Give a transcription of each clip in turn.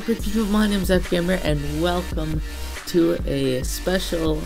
good people? My name is Gamer, and welcome to a special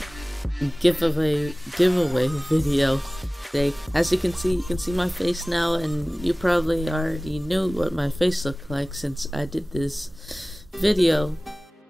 giveaway giveaway video today. As you can see, you can see my face now, and you probably already knew what my face looked like since I did this video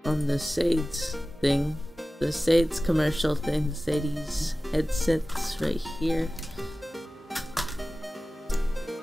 on the Sades thing, the Sades commercial thing, the Sades headsets right here.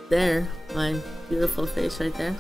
There, my beautiful face right there.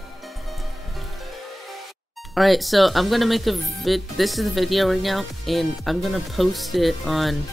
Alright, so I'm gonna make a vid- this is the video right now, and I'm gonna post it on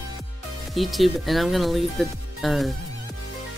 YouTube, and I'm gonna leave the uh,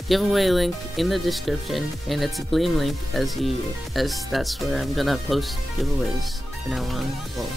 giveaway link in the description, and it's a Gleam link, as you, as that's where I'm gonna post giveaways from now on, well,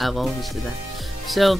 I've always did that. So,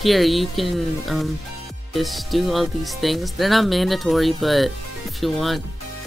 here, you can, um, just do all these things, they're not mandatory, but if you want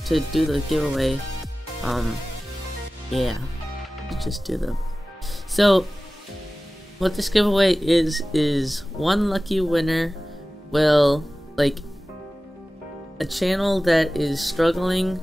to do the giveaway, um, yeah just do them. So, what this giveaway is, is one lucky winner will, like, a channel that is struggling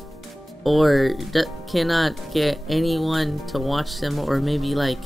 or cannot get anyone to watch them or maybe like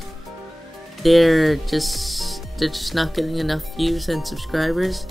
they're just they're just not getting enough views and subscribers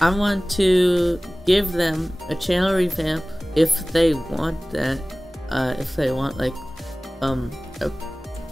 I want to give them a channel revamp if they want that uh, if they want like um,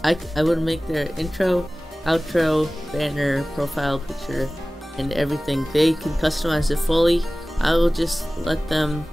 I, I would make their intro, outro, banner, profile picture, and everything. They can customize it fully. I will just let them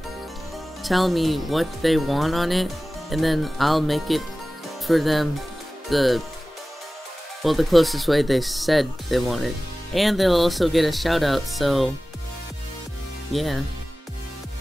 tell me what they want on it, and then I'll make it for them the well the closest way they said they wanted. And they'll also get a shout out, so yeah.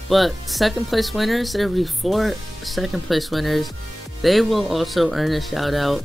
But second place winners, there will be four second place winners they will also earn a shout out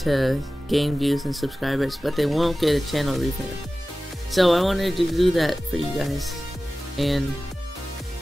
to gain views and subscribers, but they won't get a channel revamp. So I wanted to do that for you guys. And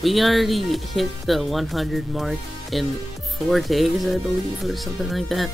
we already hit the 100 mark in four days, I believe, or something like that.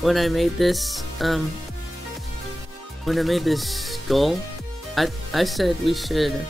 When I made this, um, when I made this goal, I I said we should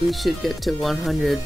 we should get to 100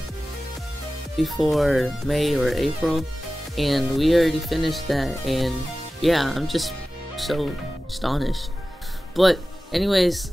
before May or April, and we already finished that, and yeah, I'm just so astonished. But, anyways,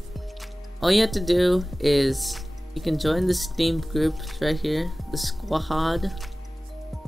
all you have to do is you can join the Steam group right here, the Squad.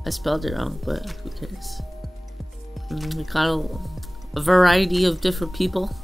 I spelled it wrong, but who cares? Mm, we got a, a variety of different people.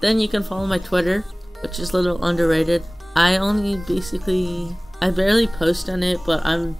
Then you can follow my Twitter, which is a little underrated. I only basically I barely post on it, but I'm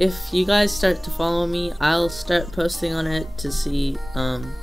if you guys start to follow me, I'll start posting on it to see um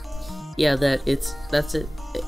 yeah that it's that's it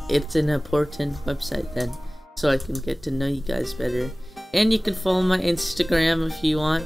it's an important website then so I can get to know you guys better. And you can follow my Instagram if you want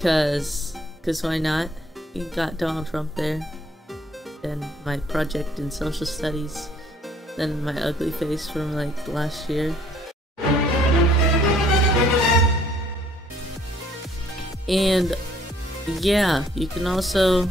cuz cuz why not? You got Donald Trump there. Then my project in social studies. Then my ugly face from like last year. And yeah, you can also,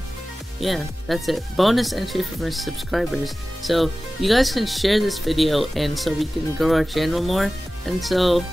yeah, that's it. Bonus entry for my subscribers. So you guys can share this video and so we can grow our channel more. And so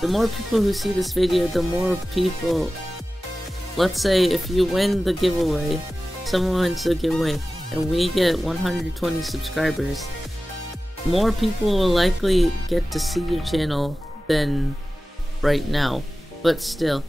the more people who see this video, the more people, let's say if you win the giveaway, someone wins the giveaway, and we get 120 subscribers, more people will likely get to see your channel than right now. But still,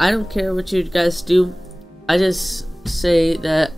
I don't care what you guys do. I just say that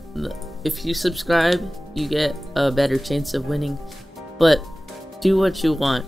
if you subscribe, you get a better chance of winning. But do what you want.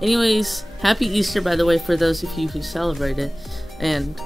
Anyways, happy Easter by the way for those of you who celebrate it. And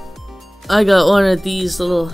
I got one of these little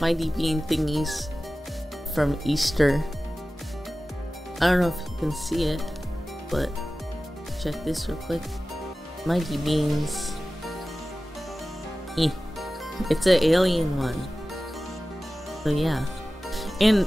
mighty bean thingies from Easter. I don't know if you can see it, but check this real quick. Mighty beans. It's an alien one. So yeah. And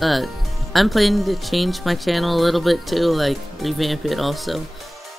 uh I'm planning to change my channel a little bit too, like revamp it also.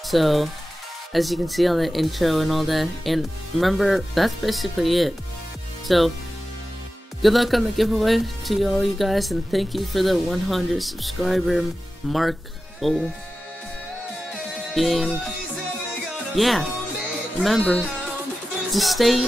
So as you can see on the intro and all that. And remember, that's basically it. So good luck on the giveaway to all you guys and thank you for the 100 subscriber mark goal. And yeah, remember to stay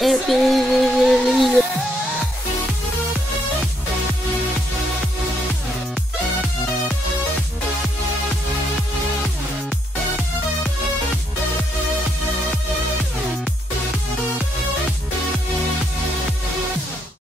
epic.